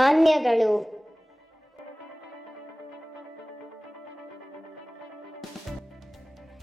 ಧಾನ್ಯಗಳು.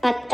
ಭತ್ತ.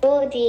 ಗೋಧಿ.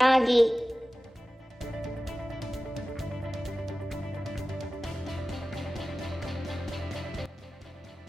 ರಾಗಿ.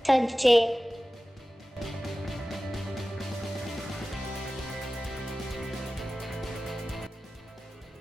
സജ്ജെ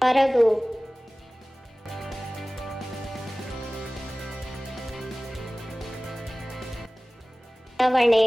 പറകൂ. തവണെ.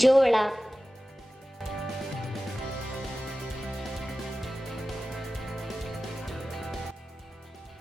ജോള.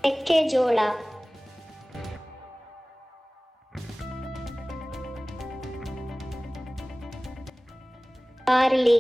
ಮೆಕ್ಕೆಜೋಳ ಬಾರ್ಲಿ